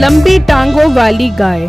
लंबी टांगों वाली गाय।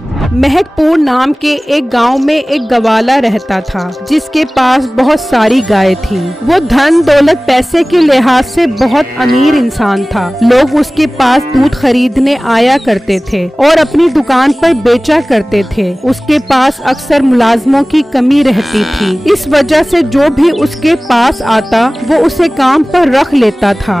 महकपुर नाम के एक गाँव में एक गवाला रहता था, जिसके पास बहुत सारी गाय थी। वो धन, दौलत, पैसे के लिहाज से बहुत अमीर इंसान था। लोग उसके पास दूध खरीदने आया करते थे और अपनी दुकान पर बेचा करते थे। उसके पास अक्सर मुलाजमों की कमी रहती थी। इस वजह से जो भी उसके पास आता, वो उसे काम पर रख लेता था।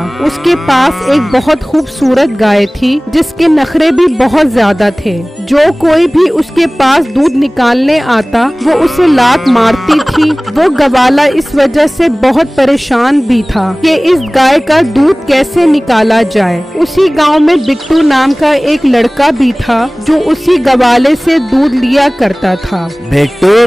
उसके पास एक बहुत खूबसूरत गाय थी, जिसके नखरे भी बहुत ज़्यादा थे। जो कोई भी उसके पास दूध निकालने आता वो उसे लात मारती थी। वो गवाला इस वजह से बहुत परेशान भी था कि इस गाय का दूध कैसे निकाला जाए। उसी गाँव में बिट्टू नाम का एक लड़का भी था जो उसी गवाले से दूध लिया करता था। बिट्टू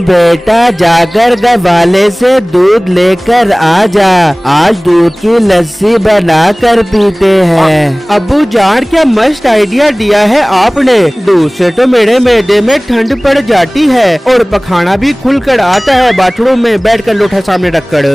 बेटा जाकर गवाले से दूध लेकर आ जा। आज दूध की लस्सी बना कर पीते हैं। अबू जान क्या मस्त आइडिया दिया है आपने। दूध से तो मेरे मैदे में ठंड पड़ जाती है और पखाना भी खुल कर आता है बाथरूम में बैठ कर लोटा सामने रखकर।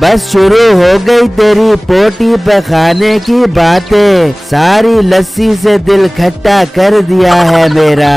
बस शुरू हो गई तेरी पोटी पखाने की बातें। सारी लस्सी से दिल खट्टा कर दिया है मेरा।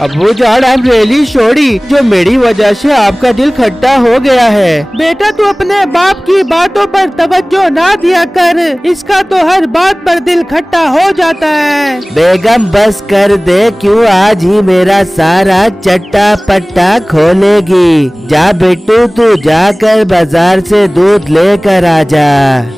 अबू जान आई रियली जो मेरी वजह से आपका दिल खट्टा हो गया है। बेटा तू अपने बाप की बातों पर तवज्जो ना दिया कर। इसका तो हर बात पर दिल खट्टा हो जाता है। बेगम बस कर दे क्यों आज ही मेरा सारा चट्टा पट्टा खोलेगी। जा बिट्टू तू जाकर बाज़ार से दूध लेकर आ जा।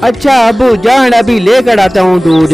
अच्छा अबू जान अभी लेकर आता हूँ दूध।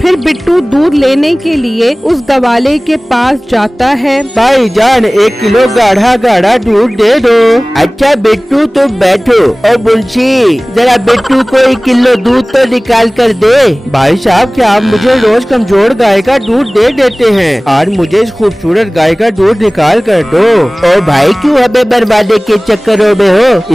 फिर बिट्टू दूध लेने के लिए उस गवाले के पास जाता है। भाई जान एक किलो गाढ़ा गाढ़ा दूध दे दो। अच्छा बिट्टू तुम बैठो। और मुंशी जरा बिट्टू को एक किलो दूध तो निकाल कर दे। भाई साहब क्या आप मुझे रोज कमज़ोर गाय का दूध दे देते हैं? और मुझे इस खूबसूरत गाय का दूध निकाल कर दो। ओ भाई, क्यों हमें बर्बादे के चक्करों में हो?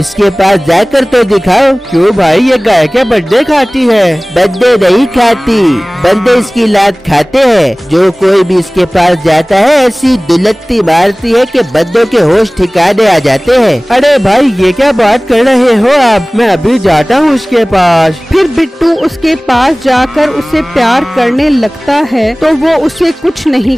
इसके पास जाकर तो दिखाओ, क्यों भाई ये गाय के बड्डे खाती है? बंदे नहीं खाती। बंदे इसकी लात खाते हैं। जो कोई भी इसके पास जाता है, ऐसी दुलत्ती मारती है कि बंदों के होश ठिकाने आ जाते हैं। अरे भाई, ये क्या बात कर रहे हो आप? मैं अभी जाता हूँ उसके पास। फिर बिट्टू उसके पास जाकर उसे प्यार करने लगता है तो वो उसे कुछ नहीं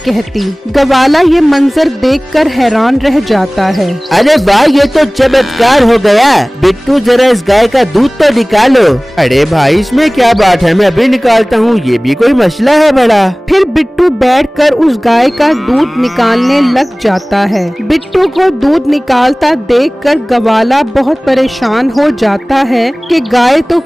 कहती। गवाला ये मंजर देखकर हैरान रह जाता है। अरे वाह ये तो चमत्कार हो गया। बिट्टू जरा इस गाय का दूध तो निकालो। अरे भाई इसमें क्या बात है? मैं अभी निकालता हूँ ये भी कोई मसला है बड़ा। फिर बिट्टू बैठकर उस गाय का दूध निकालने लग जाता है। बिट्टू को दूध निकालता देखकर गवाला बहुत परेशान हो जाता है कि गाय तो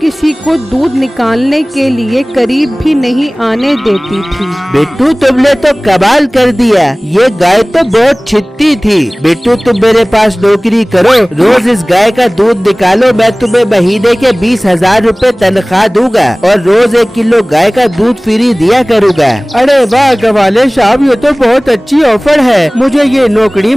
किसी को दूध निकालने के लिए करीब भी नहीं आने देती थी। बिट्टू तुमने तो कमाल कर दिया। ये गाय तो बहुत छित्ती थी। बिट्टू तुम मेरे पास नौकरी करो रोज इस गाय का दूध निकालो मैं तुम्हें महीने के बीस हज़ार रूपए तनख्वाह दूँगा और रोज एक किलो गाय का दूध फ्री दिया करूँगा। अरे वाह गवाले साहब ये तो बहुत अच्छी ऑफ़र है। मुझे ये नौकरी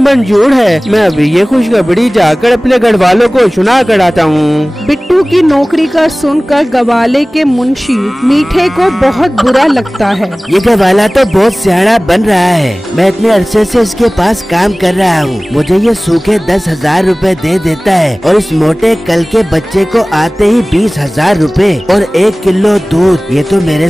मंजूर है। मैं अभी ये खुशखबरी जाकर अपने घर वालों को सुना कर आता हूँ। बिट्टू की नौकरी का सुनकर गवाले के मुंशी मीठे को बहुत बुरा लगता है। ये गवाला तो बहुत सियाड़ा बन रहा है। मैं इतने अरसे से इसके पास काम कर रहा हूँ। मुझे ये सूखे दस हज़ार रूपए दे देता है और इस मोटे कल के बच्चे को आते ही बीस हज़ार रूपए और एक किलो दूध। ये तो मेरे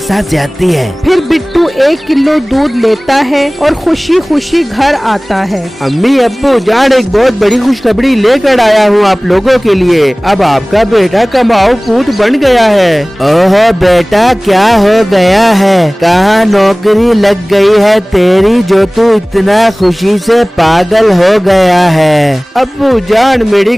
साथ जाती है। फिर बिट्टू एक किलो दूध लेता है और खुशी खुशी घर आता है। अम्मी अब्बू जान एक बहुत बड़ी खुशखबरी लेकर आया हूँ आप लोगों के लिए। अब आपका बेटा कमाओ पूत बन गया है। ओहो बेटा क्या हो गया है? कहाँ नौकरी लग गई है तेरी जो तू इतना खुशी से पागल हो गया है। अब्बू जान मेरी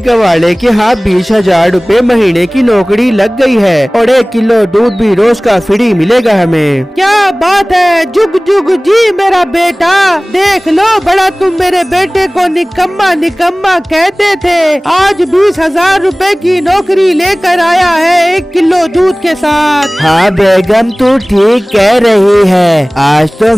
गवाले के यहाँ बीस हज़ार रूपए महीने की नौकरी लग गई है और एक किलो दूध भी रोज का फ्री मिलेगा हमें। क्या बात है? जुग जुग जी मेरा बेटा। देख लो बड़ा तुम मेरे बेटे को निकम्मा निकम्मा कहते थे। आज बीस हज़ार रूपए की नौकरी लेकर आया है एक किलो दूध के साथ। हाँ बेगम तू ठीक कह रही है। आज तो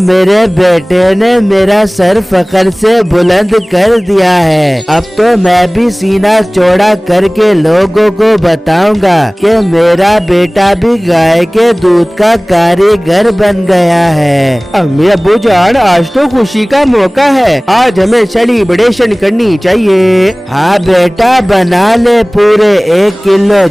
मेरे बेटे ने मेरा सर फकर से बुलंद कर दिया है। अब तो मैं भी सीना चौड़ा करके लोगों को बताऊँगा कि मेरा बेटा भी गाय के दूध का कारीगर बन गया है। अम्मी अबू जान आज तो खुशी का मौका है। आज हमें सेलिब्रेशन करनी चाहिए। हाँ बेटा बना ले पूरे एक किलो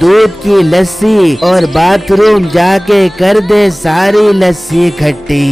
दूध की लस्सी और बाथरूम जाके कर दे सारी लस्सी खट्टी।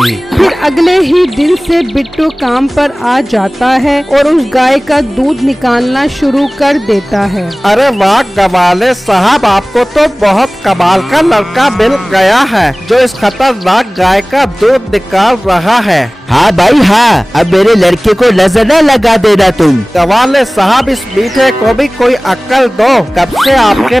फिर अगले ही दिन से बिट्टू काम पर आ जाता है और उस गाय का दूध निकालना शुरू कर देता है। अरे वाह गवाले साहब, आपको तो बहुत कमाल का लड़का मिल गया है, जो इस खतरनाक गाय का दूध निकाल रहा है। हाँ भाई हाँ। अब मेरे लड़के को नज़र न लगा देना तुम। सवाल साहब इस मीठे को भी कोई अक्ल दो। कब से आपके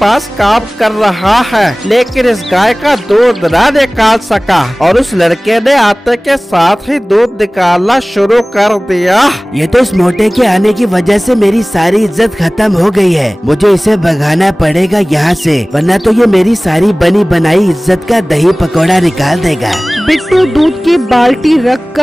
पास काम कर रहा है? लेकिन इस गाय का दूध न निकाल सका। और उस लड़के ने आते के साथ ही दूध निकालना शुरू कर दिया। ये तो इस मोटे के आने की वजह से मेरी सारी इज़्ज़त खत्म हो गई है। मुझे इसे भगाना पड़ेगा यहाँ से वरना तो ये मेरी सारी बनी बनाई इज़्ज़त का दही पकौड़ा निकाल देगा। बिट्टू दूध की बाल्टी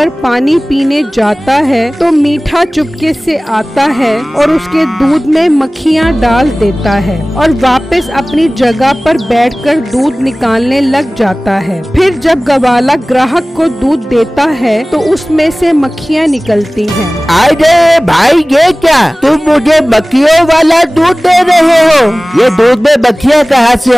रखकर पानी पीने जाता है तो मीठा चुपके से आता है और उसके दूध में मक्खियाँ डाल देता है और वापस अपनी जगह पर बैठकर दूध निकालने लग जाता है। फिर जब गवाला ग्राहक को दूध देता है तो उसमें से मक्खियाँ निकलती हैं। अरे भाई ये क्या? तुम मुझे मक्खियों वाला दूध दे रहे हो। ये दूध में मक्खियाँ कहाँ से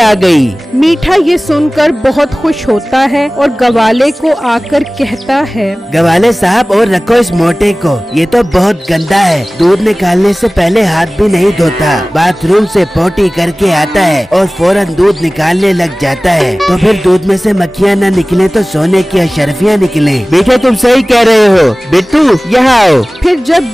आ गई? मीठा ये सुनकर बहुत खुश होता है और गवाले को आकर कहता है गवाले साहब और रखो इस मोटे को। ये तो बहुत गंदा है। दूध निकालने से पहले हाथ भी नहीं धोता। बाथरूम से पोटी करके आता है और फ़ौरन दूध निकालने लग जाता है। तो फिर दूध में से मक्खियाँ न निकले तो सोने की अशरफियाँ निकले। बेटे तुम सही कह रहे हो। बिट्टू यहाँ आओ। फिर जब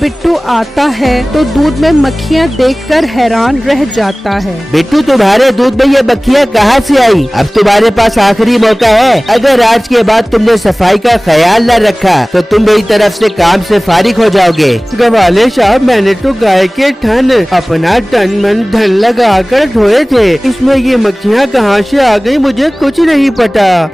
बिट्टू आता है तो दूध में मक्खियाँ देखकर हैरान रह जाता है। बिट्टू तुम्हारे दूध में ये मक्खियाँ कहाँ से आई? अब तुम्हारे पास आखिरी मौका है। अगर आज के बाद तुमने सफ़ाई का ख्याल न रखा तो तुम मेरी तरफ़ से काम से फारिग हो जाओगे। गवाले साहब मैंने तो गाय के ठन अपना तन मन धन लगा कर धोए थे। इसमें ये मक्खियाँ कहाँ से आ गई मुझे कुछ नहीं पता।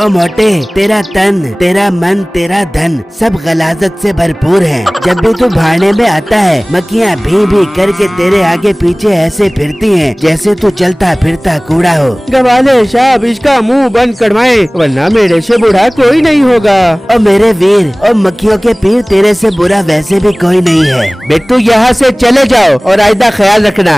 ओ मोटे तेरा तन तेरा मन तेरा धन सब गलाजत से भरपूर है। जब भी तू भाड़े में आता है मक्खियाँ भी भी करके तेरे आगे पीछे ऐसे फिरती हैं जैसे तू चलता फिरता कूड़ा हो। गवाले साहब इसका मुँह बंद करवाए वरना मेरे से बुरा कोई नहीं होगा। और मेरे वीर और मक्खियों के पीर तेरे से बुरा वैसे भी कोई नहीं है। बिट्टू यहाँ से चले जाओ और आयदा ख्याल रखना।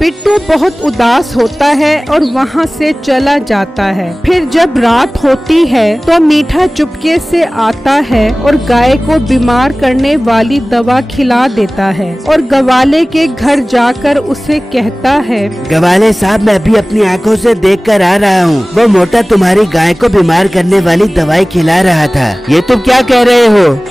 बिट्टू बहुत उदास होता है और वहाँ से चला जाता है। फिर जब रात होती है तो मीठा चुपके से आता है और गाय को बीमार करने वाली दवा खिला देता है और गवाले के घर जाकर उसे कहता है गवाले साहब मैं भी अपनी आँखों से देख कर आ रहा हूँ। वो मोटा तुम्हारी गाय को बीमार करने वाली दवाई खिला रहा था। ये तुम क्या कह रहे हो?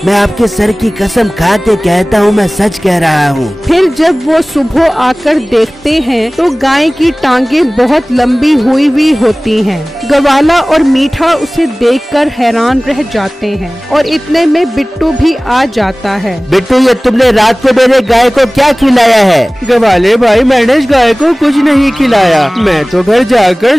मैं आपके सर की कसम खा के कहता हूँ मैं सच कह रहा हूँ। फिर जब वो सुबह आकर देखते हैं तो गाय की टांगें बहुत लंबी हुई हुई होती हैं। गवाला और मीठा उसे देखकर हैरान रह जाते हैं और इतने में बिट्टू भी आ जाता है। बिट्टू ये तुमने रात को मेरे गाय को क्या खिलाया है? गवाले भाई मैंने इस गाय को कुछ नहीं खिलाया। मैं तो घर जाकर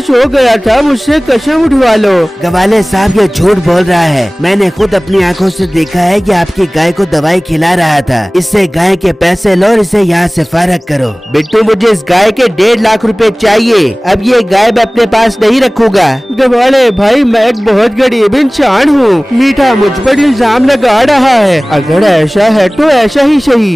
सो गया था मुझसे कसम उठवा लो। गवाले साहब ये झूठ बोल रहा है। मैंने खुद अपनी आँखों ऐसी देखा है की आपकी गाय को दवाई खिला रहा था। इससे गाय के पैसे लो और इसे यहाँ ऐसी फारक करो। बिट्टू मुझे इस गाय के डेढ़ लाख रूपए चाहिए। अब ये गायब अपने पास नहीं रखूँगा। गवाले भाई, मैं एक बहुत गरीब इंसान हूँ। मीठा मुझ पर इल्ज़ाम लगा रहा है। अगर ऐसा है तो ऐसा ही सही।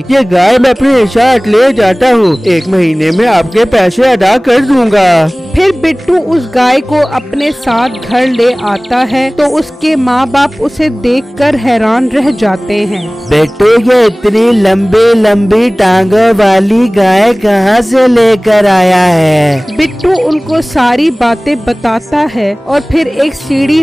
ये गाय मैं अपने साथ ले जाता हूँ। एक महीने में आपके पैसे अदा कर दूँगा। फिर बिट्टू उस गाय को अपने साथ घर ले आता है तो उसके माँ बाप उसे देखकर हैरान रह जाते हैं। बेटू ये इतनी लंबी लंबी टांगों वाली गाय कहाँ से लेकर आया है? बिट्टू उनको सारी बातें बताता है और फिर एक सीढ़ी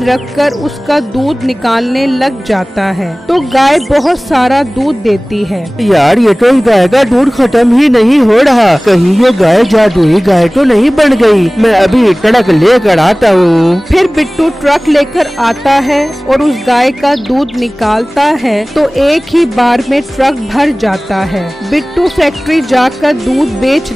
रखकर उसका दूध निकालने लग जाता है। तो गाय बहुत सारा दूध देती है। यार ये तो गाय का दूध खत्म ही नहीं हो रहा। कहीं ये गाय जादुई गाय तो नहीं बन गई। मैं अभी ट्रक लेकर आता हूँ। फिर बिट्टू ट्रक लेकर आता है और उस गाय का दूध निकालता है तो एक ही बार में ट्रक भर जाता है। बिट्टू फैक्ट्री जाकर दूध बेच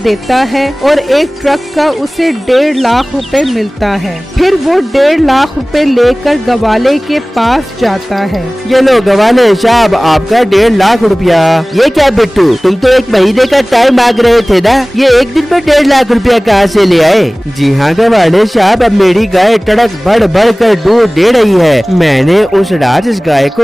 देता है और एक ट्रक का उसे डेढ़ लाख रुपए मिलता है। फिर वो डेढ़ लाख रुपए लेकर गवाले के पास जाता है। ये लो गवाले साहब आपका डेढ़ लाख रुपया। ये क्या बिट्टू तुम तो एक महीने का टाइम मांग रहे थे ना? ये एक दिन में डेढ़ लाख रुपया कहाँ से ले आए? जी हाँ गवाले साहब अब मेरी गाय टड़क बढ़ बढ़ कर दूध दे रही है। मैंने उस रात इस गाय को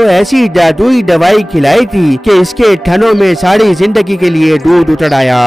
ऐसी जादुई दवाई खिलाई थी कि इसके ठनों में सारी ज़िंदगी के लिए दूध उतर आया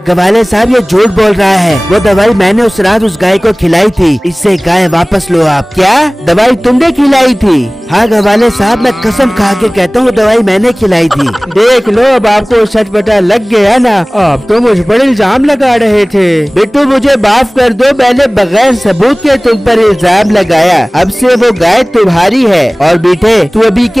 गवाले साहब ये झूठ बोल रहा है। वो दवाई मैंने उस रात उस गाय को खिलाई थी। इससे गाय वापस लो आप। क्या? दवाई तुमने खिलाई थी? हाँ गवाले साहब मैं कसम खा के कहता हूँ दवाई मैंने खिलाई थी। देख लो अब आपको सच लग गया ना। आप तो मुझ पर इल्ज़ाम लगा रहे थे। बिट्टू मुझे माफ़ कर दो मैंने बगैर सबूत के तुम पर इल्ज़ाम लगाया। अब से वो गाय तुम्हारी है। और बेटे तू अभी के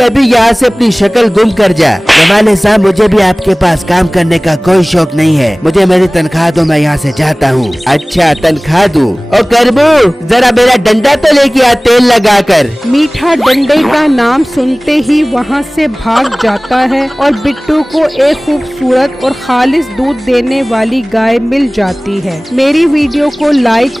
अभी यहाँ से अपनी शक्ल गुम कर जा। गवाले साहब मुझे भी आपके पास काम करने का कोई शौक नहीं है। मुझे मेरी तनख्वाह दो मैं यहाँ से जाता हूँ। अच्छा तनख्वाह दूँ। और करबू जरा मेरा डंडा तो लेके आ तेल लगा कर मीठा डंडे का नाम सुनते ही वहाँ से भाग जाता है और बिट्टू को एक खूबसूरत और खालिश दूध देने वाली गाय मिल जाती है। मेरी वीडियो को लाइक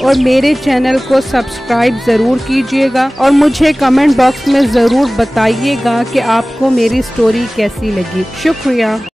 और मेरे चैनल को सब्सक्राइब ज़रूर कीजिएगा और मुझे कमेंट बॉक्स में ज़रूर बताइएगा कि आपको मेरी स्टोरी कैसी लगी। शुक्रिया।